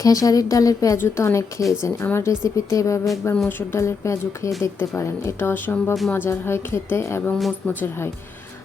খেসারির ডালের পেঁয়াজু তো অনেক খেয়েছেন। আমার রেসিপিতে এভাবে একবার মসুর ডালের পেঁয়াজু খেয়ে দেখতে পারেন। এটা অসম্ভব মজার হয় খেতে এবং মুচমুচের হয়।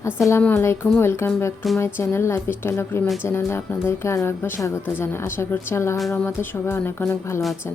আসসালামু আলাইকুম, welcome back to my channel lifestyle of Rimel চ্যানেলে আপনাদেরকে আরও একবার স্বাগত জানাই। আশা করছি আল্লাহর রহমতে সবাই অনেক অনেক ভালো আছেন।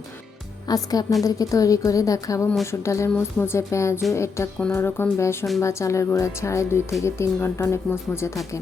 আজকে আপনাদেরকে তৈরি করে দেখাবো মসুর ডালের মুচমুচে পেঁয়াজু এটা কোনো রকম বেসন বা চালের গুঁড়া ছাড়াই দুই থেকে তিন ঘণ্টা অনেক মুচমুচে থাকে।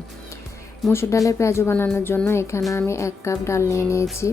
মুসুর ডালের পেঁয়াজু বানানোর জন্য এখানে আমি এক কাপ ডাল নিয়ে নিয়েছি।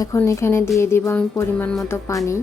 এখন এখানে দিয়ে দিব আমি পরিমাণ মতো পানি।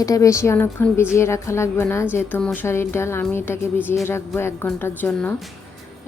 এটা বেশি অনেকক্ষণ ভিজিয়ে রাখা লাগবে না, যেহেতু মশারির ডাল, আমি এটাকে ভিজিয়ে রাখব এক ঘণ্টার জন্য।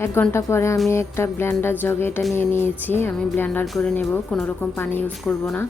এক ঘণ্টা পরে আমি একটা ব্লেন্ডার জগে এটা নিয়ে নিয়েছি, আমি ব্লেন্ডার করে নেব, কোনো রকম পানি ইউজ করব না।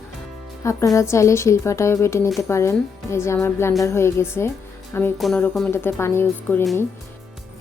আপনারা চাইলে শিল্পাটাও বেটে নিতে পারেন, এই যে আমার ব্লেন্ডার হয়ে গেছে, আমি কোনো রকম এটাতে পানি ইউজ করিনি।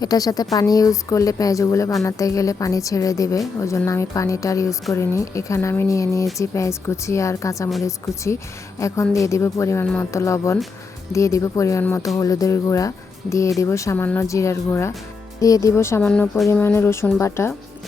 এটার সাথে পানি ইউজ করলে পেঁয়াজগুলো বানাতে গেলে পানি ছেড়ে দেবে। ওই জন্য আমি পানিটা আর ইউজ করিনি। এখানে আমি নিয়ে নিয়েছি পেঁয়াজ কুচি আর কাঁচামরিচ কুচি। এখন দিয়ে দিব পরিমাণ মতো লবণ, দিয়ে দিব পরিমাণ মতো হলুদের গুঁড়া, দিয়ে দিব সামান্য জিরার গুঁড়া, দিয়ে দিব সামান্য পরিমাণে রসুন বাটা।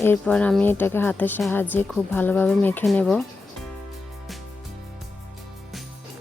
এরপর আমি এটাকে হাতের সাহায্যে খুব ভালোভাবে মেখে নেব।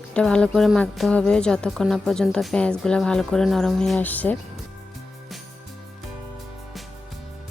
এটা ভালো করে মাখতে হবে, যতক্ষণ না পর্যন্ত পেঁয়াজগুলো ভালো করে নরম হয়ে আসছে।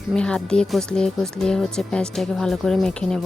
আমি হাত দিয়ে কষলিয়ে কষলিয়ে হচ্ছে পেঁয়াজটাকে ভালো করে মেখে নেব।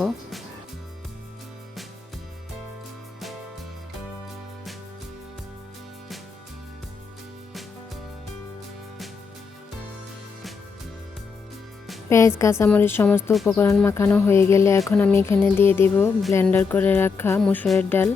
পেঁয়াজ, কাঁচামরিচ সমস্ত উপকরণ মাখানো হয়ে গেলে এখন আমি এখানে দিয়ে দিব ব্লেন্ডার করে রাখা মুসুরের ডাল।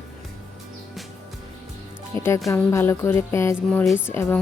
এটাকে আমি ভালো করে পেঁয়াজ, মরিচ এবং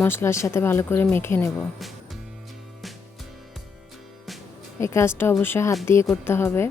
মশলার সাথে ভালো করে মেখে নেব। এই কাজটা অবশ্যই হাত দিয়ে করতে হবে।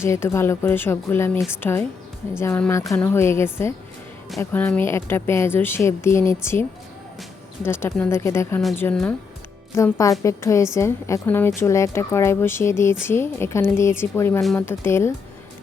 যেহেতু ভালো করে সবগুলো মিক্সড হয় যে আমার মাখানো হয়ে গেছে। এখন আমি একটা পেঁয়াজের শেপ দিয়ে নিচ্ছি জাস্ট আপনাদেরকে দেখানোর জন্য। একদম পারফেক্ট হয়েছে। এখন আমি চুলায় একটা কড়াই বসিয়ে দিয়েছি। এখানে দিয়েছি পরিমাণ মতো তেল।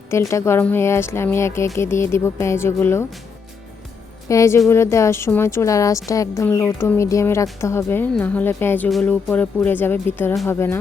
তেলটা গরম হয়ে আসলে আমি একে একে দিয়ে দিব পেঁয়াজগুলো। পেঁয়াজগুলো দেওয়ার সময় চুলার আঁচটা একদম লো টু মিডিয়ামে রাখতে হবে, না হলে পেঁয়াজগুলো উপরে পুড়ে যাবে, ভিতরে হবে না।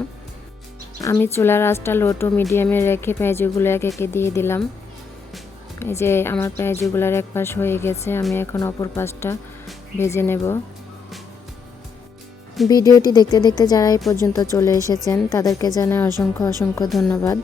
আমি চুলার আঁচটা লো টু মিডিয়ামে রেখে পেঁয়াজগুলো এক একে দিয়ে দিলাম। এই যে আমার পেঁয়াজগুলোর এক পাশ হয়ে গেছে, আমি এখন অপর পাশটা ভেজে নেব। ভিডিওটি দেখতে দেখতে যারা এই পর্যন্ত চলে এসেছেন, তাদেরকে জানাই অসংখ্য অসংখ্য ধন্যবাদ।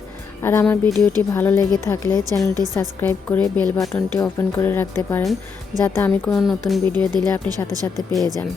আর আমার ভিডিওটি ভালো লেগে থাকলে চ্যানেলটি সাবস্ক্রাইব করে বেল বাটনটি ওপেন করে রাখতে পারেন, যাতে আমি কোনো নতুন ভিডিও দিলে আপনি সাথে সাথে পেয়ে যান।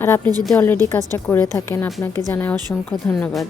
আর আপনি যদি অলরেডি কাজটা করে থাকেন, আপনাকে জানাই অসংখ্য ধন্যবাদ।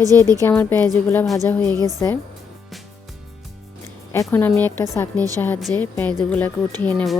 এই যে এদিকে আমার পেঁয়াজগুলো ভাজা হয়ে গেছে। এখন আমি একটা চাকনির সাহায্যে পেঁয়াজগুলোকে উঠিয়ে নেব।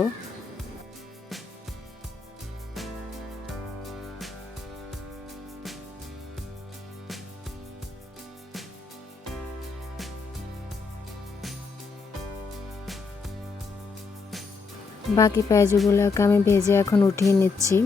বাকি পেঁয়াজগুলোকে আমি ভেজে এখন উঠিয়ে নিচ্ছি।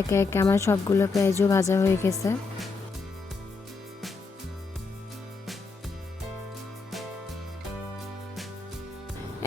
একে একে আমার সবগুলো পেঁয়াজও ভাজা হয়ে গেছে।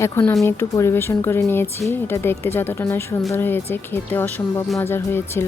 এখন আমি একটু পরিবেশন করে নিয়েছি। এটা দেখতে যতটা না সুন্দর হয়েছে, খেতে অসম্ভব মজার হয়েছিল।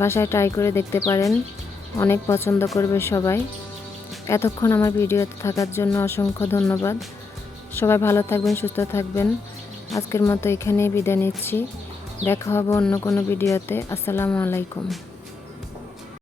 বাসায় ট্রাই করে দেখতে পারেন, অনেক পছন্দ করবে সবাই। এতক্ষণ আমার ভিডিওতে থাকার জন্য অসংখ্য ধন্যবাদ। সবাই ভালো থাকবেন, সুস্থ থাকবেন। আজকের মতো এখানেই বিদায় নিচ্ছি। দেখা হবে অন্য কোনো ভিডিওতে। আসসালামু আলাইকুম।